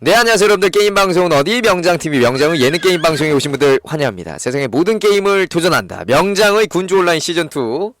네 안녕하세요 여러분들. 게임방송은 어디? 명장TV 명장의 예능 게임방송에 오신 분들 환영합니다. 세상의 모든 게임을 도전한다. 명장의 군주 온라인 시즌2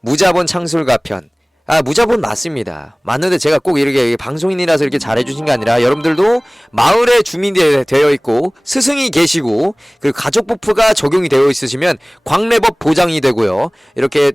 무자본 창술가 편. 아, 무자본 맞습니다. 맞는데 제가 꼭 이렇게 방송인이라서 이렇게 잘해주신 게 아니라 여러분들도 마을의 주민이 되어 있고 스승이 계시고 그리고 가족 부프가 적용이 되어 있으시면 광래법 보장이 되고요. 이렇게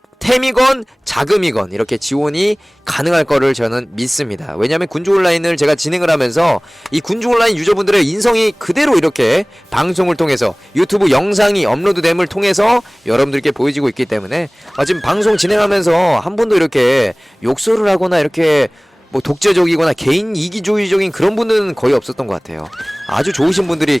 템이건 자금이건 이렇게 지원이 가능할 거를 저는 믿습니다. 왜냐하면 군주 온라인을 제가 진행을 하면서 이 군주 온라인 유저분들의 인성이 그대로 이렇게 방송을 통해서 유튜브 영상이 업로드됨을 통해서 여러분들께 보여지고 있기 때문에 아, 지금 방송 진행하면서 한 번도 이렇게 욕설을 하거나 이렇게 뭐 독재적이거나 개인 이기주의적인 그런 분들은 거의 없었던 것 같아요. 아주 좋으신 분들이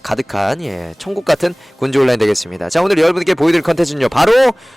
가득한 예 천국 같은 군주 온라인 되겠습니다. 자 오늘 여러분들께 보여드릴 컨텐츠는요 바로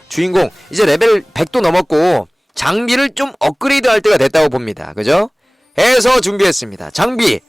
주인공 이제 레벨 100도 넘었고 장비를 좀 업그레이드 할 때가 됐다고 봅니다. 그죠? 해서 준비했습니다. 장비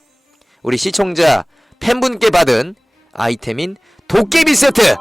우리 시청자 팬분께 받은 아이템인 도깨비 세트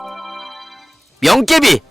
명깨비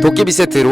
도깨비 세트로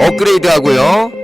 업그레이드 하고요.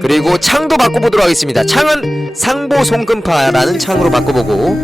그리고 창도 바꿔보도록 하겠습니다. 창은 상보 송금파라는 창으로 바꿔보고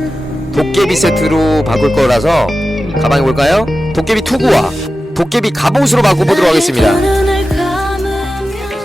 도깨비 세트로 바꿀 거라서 가방에 볼까요? 도깨비 투구와 도깨비 갑옷으로 바꿔보도록 하겠습니다.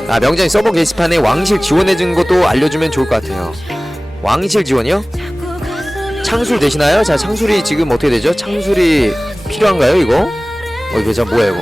아 명장이 서버 게시판에 왕실 지원해준 것도 알려주면 좋을 것 같아요. 왕실 지원이요? 창술 되시나요? 자 창술이 지금 어떻게 되죠? 창술이 필요한가요 이거? 어 이거 저 뭐야 이거?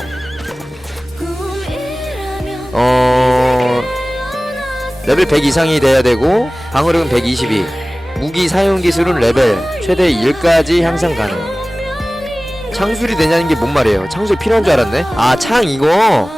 어 레벨 100 이상이 돼야 되고 방어력은 122 무기 사용 기술은 레벨 최대 1까지 향상 가능 창술이 되냐는 게 뭔 말이에요 창술 필요한 줄 알았네 아 창 이거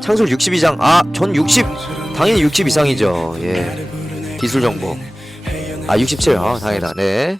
창술 62장 아 전 60 당연히 60 이상이죠 예 기술 정보 아 67. 아 다행이다. 네.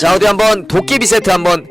자 어디 한번 도깨비 세트 한번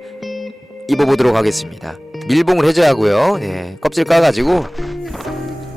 입어보도록 하겠습니다. 밀봉을 해줘야 하고요. 네. 껍질 까가지고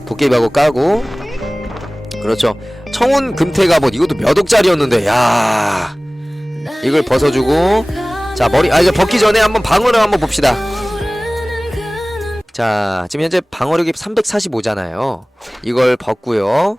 도깨비하고 까고 그렇죠. 청운 금태 갑옷 이것도 몇 억짜리였는데 야 이걸 벗어주고 자 머리 아 이제 벗기 전에 한번 방어력 한번 봅시다. 자 지금 현재 방어력이 345잖아요. 이걸 벗고요.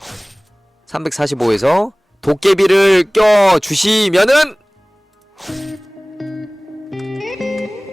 345에서 도깨비를 껴 주시면은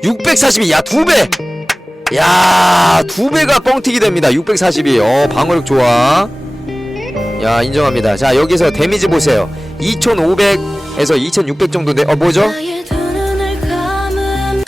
642. 야, 두 배. 야, 두 배가 뻥튀기 됩니다. 642. 어, 방어력 좋아. 야, 인정합니다. 자, 여기서 데미지 보세요. 2500에서 2600 정도인데 어, 뭐죠?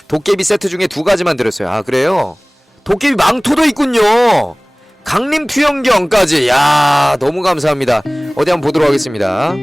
도깨비 세트 중에 두 가지만 들었어요. 아, 그래요? 도깨비 망토도 있군요. 강림 투영경까지. 야, 너무 감사합니다. 어디 한번 보도록 하겠습니다.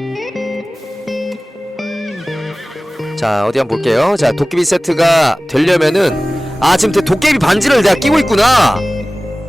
자, 어디 한번 볼게요. 자, 도깨비 세트가 되려면은 아, 지금 대- 도깨비 반지를 내가 끼고 있구나.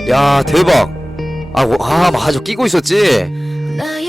야, 대박. 아, 뭐, 아, 맞아. 끼고 있었지.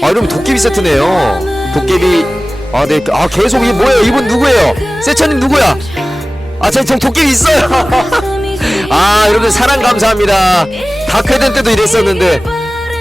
아, 이러면 도깨비 세트네요. 도깨비 아, 네. 아, 계속 이게 뭐예요? 이분 누구예요? 세찬님 누구야? 아, 저, 저 도깨비 있어요. 아, 여러분들 사랑 감사합니다. 다크헤든 때도 이랬었는데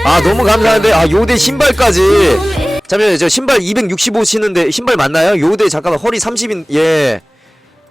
아 너무 감사한데 아 요대 신발까지 잠시만요 저 신발 265 신는데 신발 맞나요? 요대 잠깐만 허리 30인 예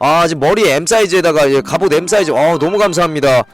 아 지금 머리 M 사이즈에다가 예, 갑옷 M 사이즈. 어 너무 감사합니다.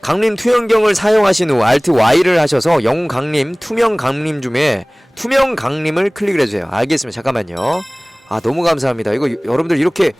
강림 투영경을 사용하신 후 Alt Y를 하셔서 영웅 강림 투명 강림 중에 투명 강림을 클릭을 해주세요. 알겠습니다. 잠깐만요. 아 너무 감사합니다. 이거 여러분들 이렇게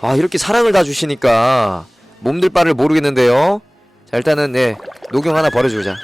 아 이렇게 사랑을 다 주시니까 몸들 바를 모르겠는데요. 자 일단은 네 녹용 하나 버려주자.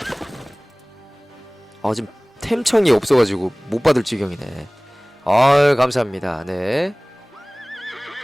아 지금 템청이 없어가지고 못 받을 지경이네. 아유 감사합니다. 네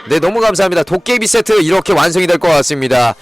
네, 너무 감사합니다. 도깨비 세트 이렇게 완성이 될 것 같습니다.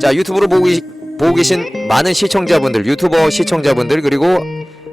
자, 유튜브로 보고, 계- 보고 계신 많은 시청자분들, 유튜버 시청자분들, 그리고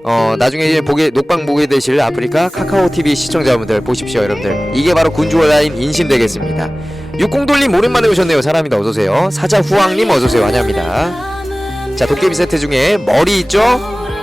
어, 나중에 보게, 녹방 보게 되실 아프리카 카카오TV 시청자분들 보십시오, 여러분들. 이게 바로 군주 온라인 인심 되겠습니다. 육공돌님 오랜만에 오셨네요. 사람이다. 어서오세요. 사자 후왕님 어서오세요. 환영합니다. 자, 도깨비 세트 중에 머리 있죠?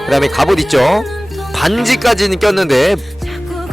그 다음에 갑옷 있죠? 반지까지는 꼈는데,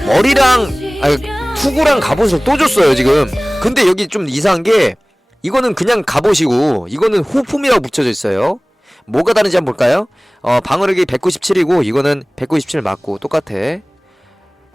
머리랑, 아, 투구랑 갑옷을 또 줬어요, 지금. 근데 여기 좀 이상한 게, 이거는 그냥 갑옷이고, 이거는 호품이라고 붙여져 있어요. 뭐가 다른지 한번 볼까요? 어, 방어력이 197이고, 이거는 197 맞고, 똑같아.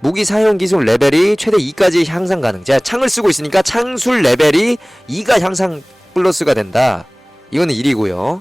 무기 사용 기술 레벨이 최대 2까지 향상 가능. 제가 창을 쓰고 있으니까 창술 레벨이 2가 향상 플러스가 된다. 이거는 1이고요.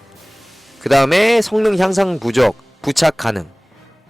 그 다음에 성능 향상 부족, 부착 가능.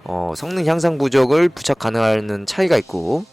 어, 성능 향상 부적을 부착 가능한 차이가 있고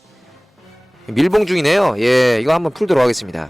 밀봉 중이네요. 예, 이거 한번 풀도록 하겠습니다.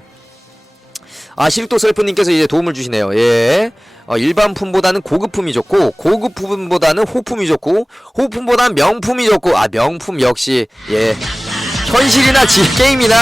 아, 실도 설프님께서 이제 도움을 주시네요. 예. 어, 일반품보다는 고급품이 좋고, 고급품보다는 호품이 좋고, 호품보다는 명품이 좋고, 아, 명품 역시, 예. 현실이나 지, 게임이나,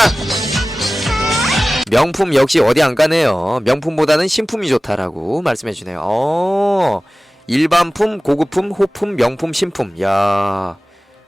명품 역시 어디 안 가네요. 명품보다는 신품이 좋다라고 말씀해 주네요. 어, 일반품, 고급품, 호품, 명품, 신품. 야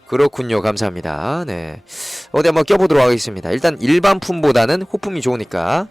그렇군요. 감사합니다. 네. 어디 한번 껴보도록 하겠습니다. 일단 일반 품보다는 호품이 좋으니까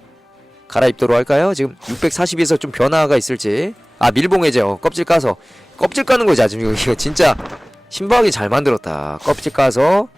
갈아입도록 할까요? 지금 640에서 좀 변화가 있을지. 아, 밀봉 해제. 어, 껍질 까서. 껍질 까는 거지. 지금 이거 진짜 신박하게 잘 만들었다. 껍질 까서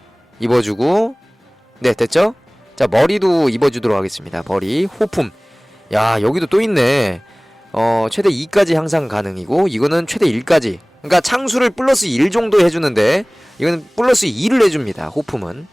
입어주고. 네, 됐죠? 자, 머리도 입어주도록 하겠습니다. 머리, 호품. 야, 여기도 또 있네. 어, 최대 2까지 향상 가능이고, 이거는 최대 1까지. 그러니까 창수를 플러스 1 정도 해주는데, 이거는 플러스 2를 해줍니다. 호품은.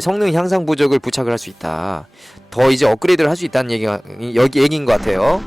성능 향상 부적을 부착을 할 수 있다. 더 이제 업그레이드를 할 수 있다는 얘기가, 여기 얘기인 것 같아요.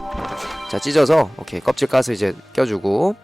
자, 찢어서, 오케이. 껍질 까서 이제 껴주고.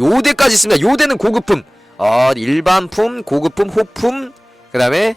요대까지 있습니다. 요대는 고급품. 어, 일반품, 고급품, 호품, 그 다음에,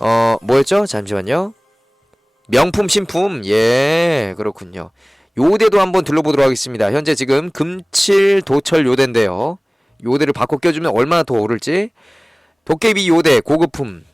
어, 뭐였죠? 잠시만요. 명품, 신품. 예, 그렇군요. 요대도 한번 둘러보도록 하겠습니다. 현재 지금 금칠 도철 요대인데요. 요대를 바꿔 껴주면 얼마나 더 오를지. 도깨비 요대 고급품.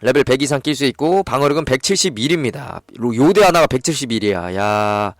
레벨 100 이상 낄 수 있고 방어력은 171입니다. 요대 하나가 171이야. 야.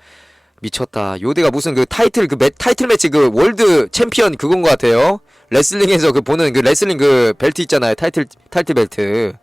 미쳤다. 요대가 무슨 그 타이틀 그 매, 타이틀 매치 그 월드 챔피언 그건 것 같아요. 레슬링에서 그 보는 그 레슬링 그 벨트 있잖아요. 타이틀 타이틀 벨트.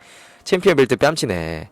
챔피언 벨트 뺨치네.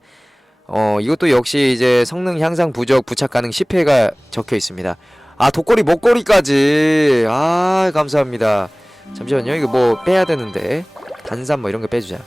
어, 이것도 역시 이제 성능 향상 부적 부착 가능 10회가 적혀 있습니다. 아, 독거리 목걸이까지. 아, 감사합니다. 잠시만요. 이거 뭐 빼야 되는데. 단삼 뭐 이런 거 빼주자.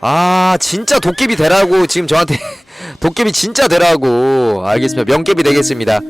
아, 진짜 도깨비 되라고 지금 저한테 도깨비 진짜 되라고. 알겠습니다. 명깨비 되겠습니다.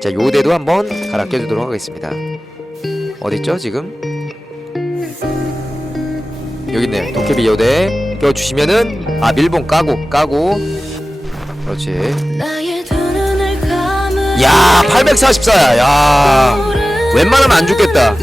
자, 요대도 한번 갈아 껴주도록 하겠습니다. 어딨죠, 지금? 여기 있네요. 도깨비 요대 껴주시면은 아 밀봉 까고 까고 그렇지 야 844야 야 웬만하면 안 죽겠다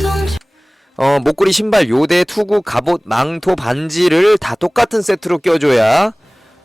어 목걸이 신발 요대 투구 갑옷 망토 반지를 다 똑같은 세트로 껴줘야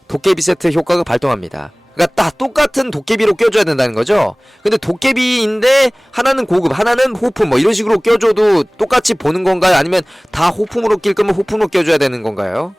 도깨비 세트 효과가 발동합니다. 그러니까 딱 똑같은 도깨비로 껴줘야 된다는 거죠? 근데 도깨비인데 하나는 고급 하나는 호품 뭐 이런 식으로 껴줘도 똑같이 보는 건가요? 아니면 다 호품으로 낄 거면 호품으로 껴줘야 되는 건가요?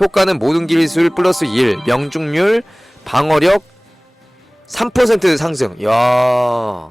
효과는 모든 기술 플러스 1 명중률 방어력 3% 상승. 야.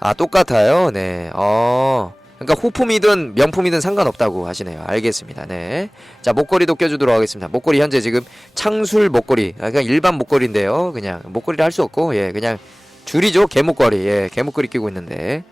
아 똑같아요? 네 어 그러니까 호품이든 명품이든 상관없다고 하시네요. 알겠습니다. 네 자 목걸이도 껴주도록 하겠습니다. 목걸이 현재 지금 창술 목걸이. 아, 그냥 일반 목걸이인데요. 그냥 목걸이를 할 수 없고 예 그냥 줄이죠. 개목걸이. 예 개목걸이 끼고 있는데.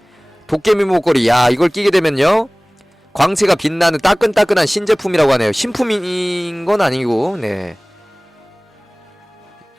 도깨비 목걸이. 야 이걸 끼게 되면요. 광채가 빛나는 따끈따끈한 신제품이라고 하네요. 신품인 건 아니고 네.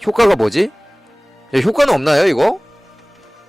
효과가 뭐지? 야, 효과는 없나요 이거?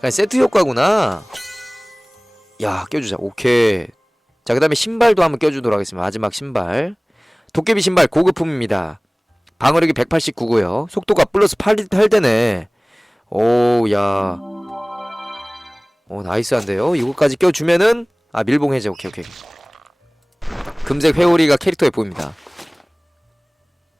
그냥 세트 효과구나 야 껴주자 오케이. 자 그 다음에 신발도 한번 껴주도록 하겠습니다. 마지막 신발. 도깨비 신발 고급품입니다. 방어력이 189고요. 속도가 플러스 8, 8되네. 오야. 오 나이스한데요? 이거까지 껴주면은 아 밀봉 해제. 오케이 오케이. 금색 회오리가 캐릭터에 보입니다.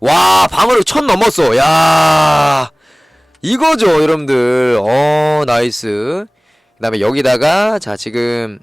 와 방어력 천 넘었어. 야. 이거죠 여러분들. 어 나이스 그 다음에 여기다가 자 지금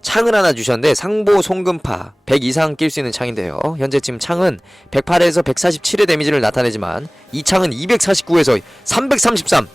창을 하나 주셨는데 상보 송금파 100 이상 낄 수 있는 창인데요 현재 지금 창은 108에서 147의 데미지를 나타내지만 이 창은 249에서 333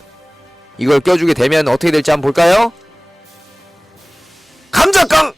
이걸 껴주게 되면 어떻게 될지 한번 볼까요? 감자깡!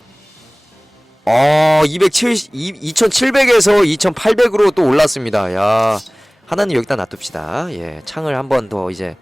어, 270, 2700에서 2800으로 또 올랐습니다. 야, 하나는 여기다 놔둡시다. 예, 창을 한번 더 이제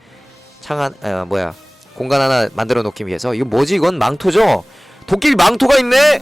창 한, 아, 뭐야, 공간 하나 만들어 놓기 위해서. 이거 뭐지? 이건 망토죠? 도깨비 망토가 있네?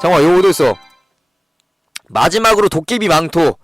잠깐만, 이거 어디 있어? 마지막으로 도깨비 망토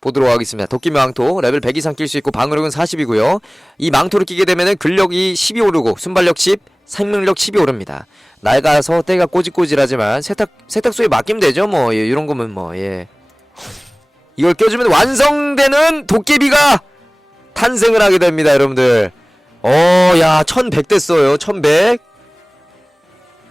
보도록 하겠습니다. 도깨비 망토 레벨 100 이상 낄 수 있고 방어력은 40이고요. 이 망토를 끼게 되면은 근력이 10이 오르고 순발력 10, 생명력 10이 오릅니다. 낡아서 때가 꼬질꼬질하지만 세탁 세탁소에 맡기면 되죠. 뭐 예, 이런 거면 뭐 예. 이걸 껴주면 완성되는 도깨비가 탄생을 하게 됩니다, 여러분들. 어, 야, 1100 됐어요. 1100.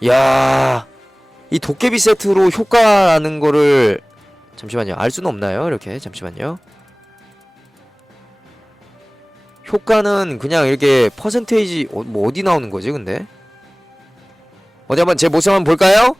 야. 이 도깨비 세트로 효과라는 거를 잠시만요. 알 수는 없나요? 이렇게 잠시만요. 효과는 그냥 이렇게 퍼센테이지 어, 뭐 어디 나오는 거지 근데? 어디 한번 제 모습 한번 볼까요?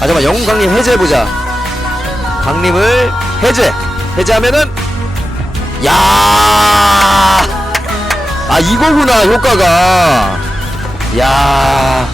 아 잠깐 영웅 강림 해제해 보자. 강림을 해제. 해제하면은 야! 아 이거구나 효과가. 야.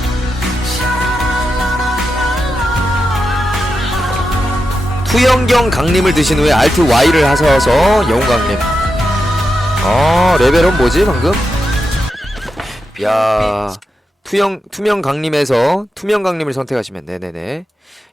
투영경 강림을 드신 후에 Alt Y를 하셔서 영웅 강림. 어 레벨은 뭐지 방금? 야. 투영 투명 강림에서 투명 강림을 선택하시면 네네네.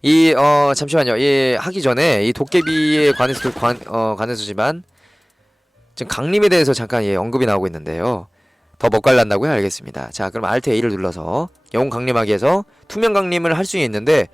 이 어 잠시만요. 이 하기 전에 이 도깨비에 관해서 관어 관해서지만 지금 강림에 대해서 잠깐 예 언급이 나오고 있는데요. 더 먹갈란다고요? 알겠습니다. 자, 그럼 Alt A를 눌러서 영웅 강림하기에서 투명 강림을 할 수 있는데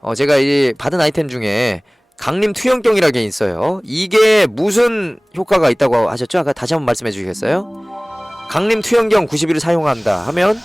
어 제가 이 받은 아이템 중에 강림 투영경이라는 게 있어요. 이게 무슨 효과가 있다고 하셨죠? 아까 다시 한번 말씀해 주시겠어요? 강림 투영경 90일을 사용한다 하면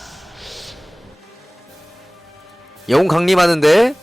영웅 강림하는데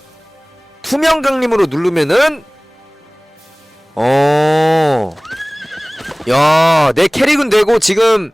투명 강림으로 누르면은 어. 야, 내 캐릭은 되고 지금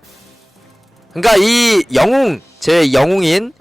그러니까 이 영웅 제 영웅인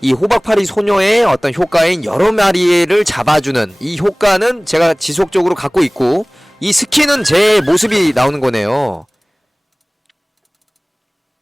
이 호박파리 소녀의 어떤 효과인 여러 마리를 잡아주는 이 효과는 제가 지속적으로 갖고 있고 이 스킨은 제 모습이 나오는 거네요.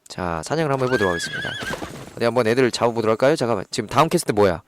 자 사냥을 한번 해보도록 하겠습니다. 어디 한번 애들 잡아보도록 할까요? 잠깐만 지금 다음 캐스트 뭐야?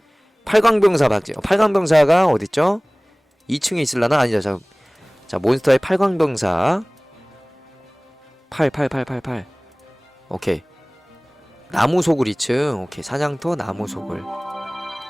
팔광병사 박지. 어, 팔광병사가 어딨죠? 2층에 있을라나? 아니다. 자, 자 몬스터의 팔광병사. 8, 8, 8, 8, 8. 오케이. 나무 소굴 2층. 오케이. 사냥터 나무 소굴.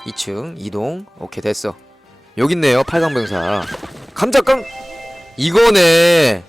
2층 이동. 오케이 됐어. 여기 있네요. 팔광병사. 감자깡. 이거네.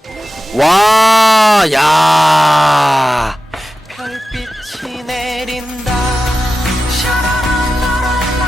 와, 야.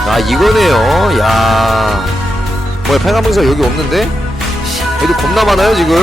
아 이거네요. 야. 뭐야 팔감봉사 여기 없는데? 애들 겁나 많아요 지금.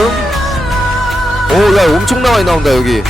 오, 야 엄청나 많이 나온다 여기.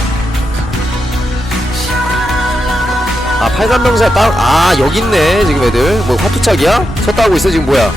아 팔감병사 딱, 아 여기 있네 지금 애들. 뭐 화투착이야? 섰다 하고 있어 지금 뭐야?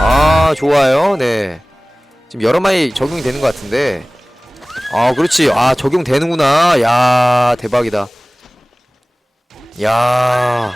아 좋아요. 네. 지금 여러 마리 적용이 되는 것 같은데. 아 그렇지. 아 적용되는구나. 야 대박이다. 야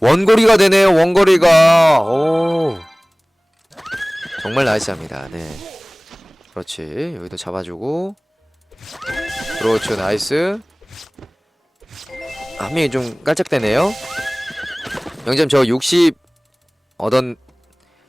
원거리가 되네요 원거리가. 오. 정말 나이스합니다. 네. 그렇지. 여기도 잡아주고. 그렇죠 나이스. 한 명이 좀 깔짝대네요. 영점 저 60 얻은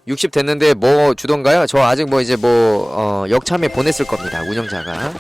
60 됐는데 뭐 주던가요? 저 아직 뭐 이제 뭐 어, 역참에 보냈을 겁니다 운영자가.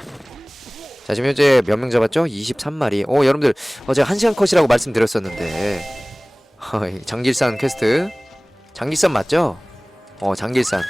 자 지금 현재 몇 명 잡았죠? 23마리. 어 여러분들 어 제가 1시간 컷이라고 말씀드렸었는데 장길산 퀘스트 장길산 맞죠? 어 장길산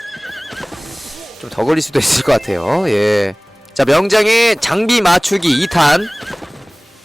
좀 더 걸릴 수도 있을 것 같아요 예자 명장의 장비 맞추기 2탄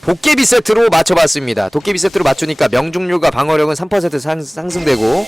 도깨비 세트로 맞춰봤습니다 도깨비 세트로 맞추니까 명중률과 방어력은 3% 상, 상승되고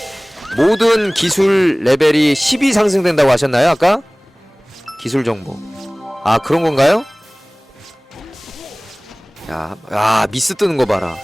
모든 기술 레벨이 10이 상승된다고 하셨나요 아까? 기술 정보 아 그런 건가요? 야, 야, 미스 뜨는 거 봐라.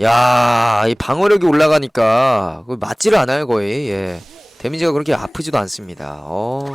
야, 이 방어력이 올라가니까 그 맞지를 않아요, 거의. 예. 데미지가 그렇게 아프지도 않습니다. 어,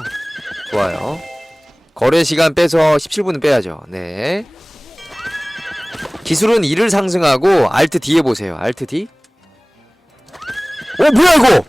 좋아요. 거래 시간 빼서 17분은 빼야죠. 네. 기술은 1을 상승하고 Alt D에 보세요. Alt D. 어, 뭐야 이거?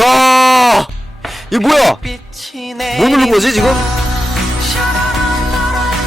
야! 이거 뭐야? 뭐 누른 거지 지금?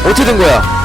어떻게 된 거야?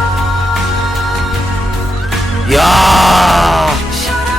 야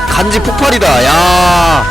간지 폭발이다 야.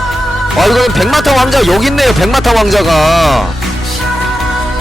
아, 이거는 백마타 왕자 여기 있네요 백마타 왕자가.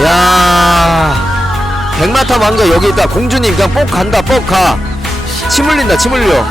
야 백마타 왕자 여기 있다. 공주님 그냥 뻑 간다 뻑가침 흘린다 침 흘려.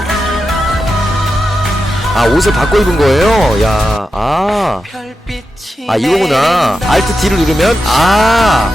아 옷을 바꿔 입은 거예요? 야아. 별빛이 아 이거구나. Alt D를 누르면 아.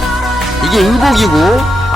이게 의복이고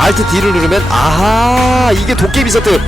Alt D를 누르면 아하 이게 도깨비 세트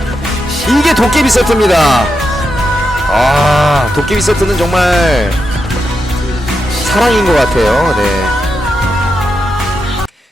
이게 도깨비 세트입니다 아 도깨비 세트는 정말 사랑인 것 같아요 네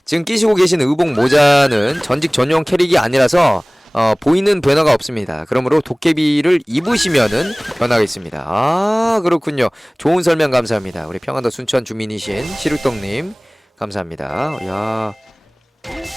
지금 끼시고 계신 의복 모자는 전직 전용 캐릭이 아니라서 어, 보이는 변화가 없습니다. 그러므로 도깨비를 입으시면은 변화가 있습니다. 아 그렇군요. 좋은 설명 감사합니다. 우리 평안도 순천 주민이신 시루떡님 감사합니다. 야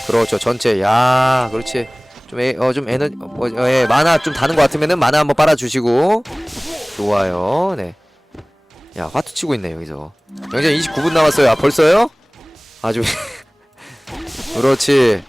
그렇죠 전체 야 그렇지 좀어좀 에너 어, 어, 예, 만화 좀 다는 것 같으면은 만화 한번 빨아주시고 좋아요. 네. 야 화투 치고 있네 여기서. 영장 29분 남았어요. 아 벌써요? 아주 그렇지.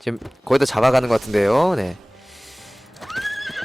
지금 거의 다 잡아가는 것 같은데요. 네.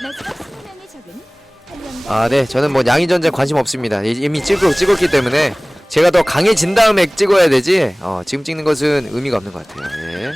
마지막 20명의 적은 한 명당 아, 네. 저는 뭐 양의 전쟁 관심 없습니다. 이- 이미 찍고 찍었기 때문에 제가 더 강해진 다음에 찍어야 되지. 어, 지금 찍는 것은 의미가 없는 것 같아요. 예.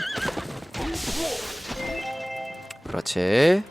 그렇지.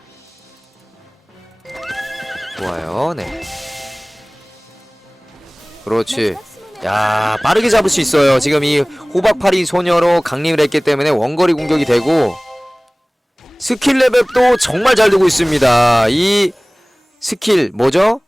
좋아요. 네. 그렇지. 마지막 20명의 야 빠르게 잡을 수 있어요 지금 이 호박파리 소녀로 강림을 했기 때문에 원거리 공격이 되고 스킬 레벨도 정말 잘 되고 있습니다 이 스킬 뭐죠?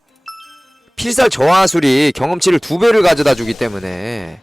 필살 저하술이 경험치를 두 배를 가져다 주기 때문에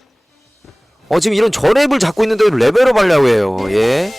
어 지금 이런 저랩을 잡고 있는데도 레벨업 하려고 해요 예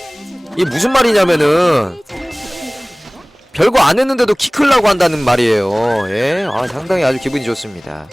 이게 무슨 말이냐면은 별거 안 했는데도 키 클라고 한다는 말이에요. 예? 아, 상당히 아주 기분이 좋습니다.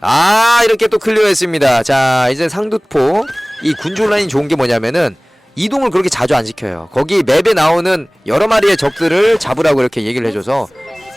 아 이렇게 또 클리어했습니다. 자 이제 상두포. 이 군주 온라인이 좋은 게 뭐냐면은 이동을 그렇게 자주 안 시켜요. 거기 맵에 나오는 여러 마리의 적들을 잡으라고 이렇게 얘기를 해줘서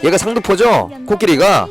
얘가 상두포죠? 코끼리가?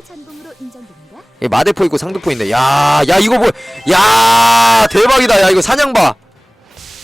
얘 마대포 있고 상두포 있네. 야 야 이거 뭐 야 대박이다. 야 이거 사냥 봐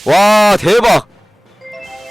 와 대박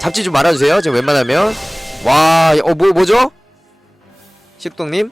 잡지 좀 말아주세요. 지금 웬만하면. 와어 뭐 뭐죠? 식동님?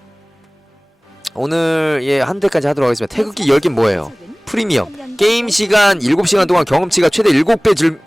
오늘 예한 대까지 하도록 하겠습니다. 태극기 10개 뭐예요? 프리미엄. 게임 시간 7시간 동안 경험치가 최대 7배 줄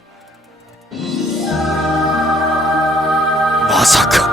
마사카.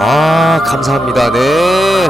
아 감사합니다. 네.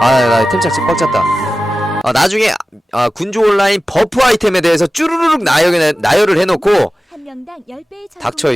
아나 템착지 꽉 찼다 아 나중에 아 군주 온라인 버프 아이템에 대해서 쭈루루룩 나열, 나열을 해놓고 한 명당 10배의 닥쳐.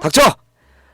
닥쳐!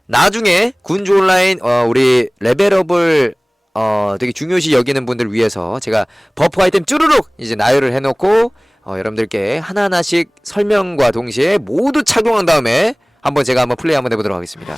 나중에 군주 온라인 어 우리 레벨업을 어 되게 중요시 여기는 분들 위해서 제가 버프 아이템 쭈루룩 이제 나열을 해놓고 어 여러분들께 하나하나씩 설명과 동시에 모두 착용한 다음에 한번 제가 한번 플레이 한번 해보도록 하겠습니다.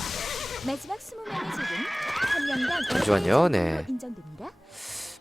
마지막 20명의 적은 한 명당 잠시만요, 10배의 네.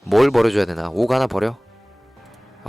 뭘 버려줘야 되나? 옥 하나 버려.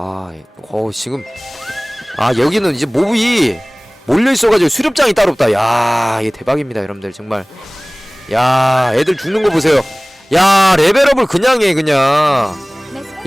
아, 예. 어 지금 아 여기는 이제 몹이 몰려 있어가지고 수렵장이 따로 없다. 야, 이게 대박입니다, 여러분들 정말. 야, 애들 죽는 거 보세요. 야, 레벨업을 그냥 해 그냥.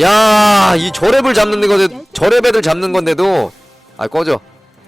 야, 이 저랩을 잡는 건데 저랩 애들 잡는 건데도 아 꺼져.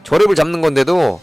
저랩을 잡는 건데도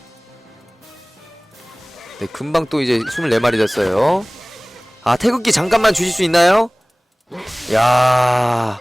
네, 금방 또 이제 24마리 됐어요. 아, 태극기 잠깐만 주실 수 있나요? 야.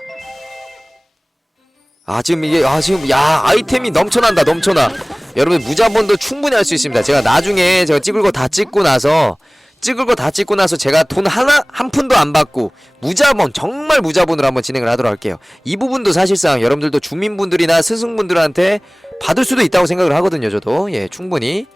아, 지금 이게 아, 지금 야, 아이템이 넘쳐난다. 넘쳐나. 여러분 무자본도 충분히 할 수 있습니다. 제가 나중에 제가 찍을 거 다 찍고 나서 찍을 거 다 찍고 나서 제가 돈 하나 한 푼도 안 받고 무자본 정말 무자본으로 한번 진행을 하도록 할게요. 이 부분도 사실상 여러분들도 주민분들이나 스승분들한테 받을 수도 있다고 생각을 하거든요. 저도 예 충분히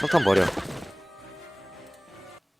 석탄 버려.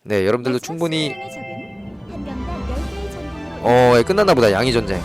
네 여러분들도 충분히 20명의 적은 한 명당 10배의 전공으로 어 예, 끝났나 보다 양이 전쟁.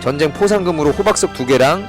전쟁 포상금으로 호박석 두 개랑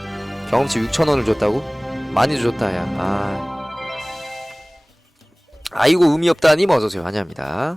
경험치 6천 원을 줬다고? 많이 줬다 야. 아. 아이고 의미 없다니 뭐 어서 오세요. 환영합니다.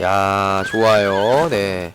야, 좋아요. 네.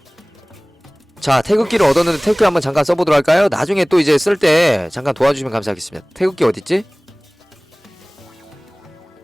자, 태극기를 얻었는데 태극기 한번 잠깐 써보도록 할까요? 나중에 또 이제 쓸 때 잠깐 도와주시면 감사하겠습니다. 태극기 어딨지?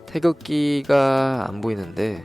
태극기가 안 보이는데.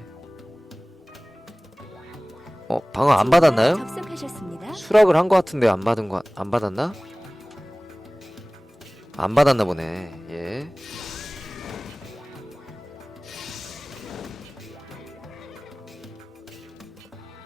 어, 방금 안 받았나요? 접속하셨습니다. 수락을 한 것 같은데 안 받은 거 안 받았나? 안 받았나 보네. 예.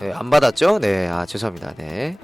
네, 안 받았죠? 네, 아 죄송합니다. 네.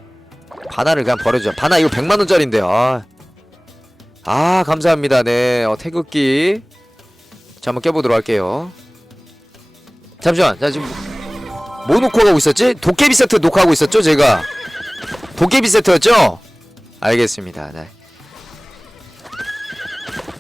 바나를 그냥 버려줘. 바나 이거 100만 원짜리인데. 아. 아, 감사합니다. 네. 어, 태극기. 자, 한번 껴보도록 할게요. 잠시만. 자, 지금 뭐 놓고 가고 있었지? 도깨비 세트 녹화하고 있었죠, 제가? 도깨비 세트였죠? 알겠습니다. 네.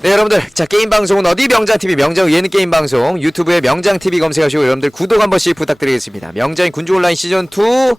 네 여러분들 자 게임 방송은 어디 명장TV 명장 예능 게임 방송 유튜브에 명장TV 검색하시고 여러분들 구독 한 번씩 부탁드리겠습니다 명장의 군주 온라인 시즌2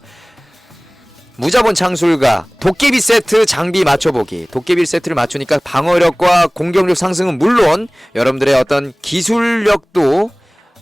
무자본 창술가 도깨비 세트 장비 맞춰보기 도깨비 세트를 맞추니까 방어력과 공격력 상승은 물론 여러분들의 어떤 기술력도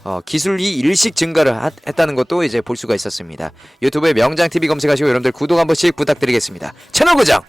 어, 기술이 일식 증가를 하- 했다는 것도 이제 볼 수가 있었습니다. 유튜브에 명장TV 검색하시고 여러분들 구독 한 번씩 부탁드리겠습니다. 채널 고정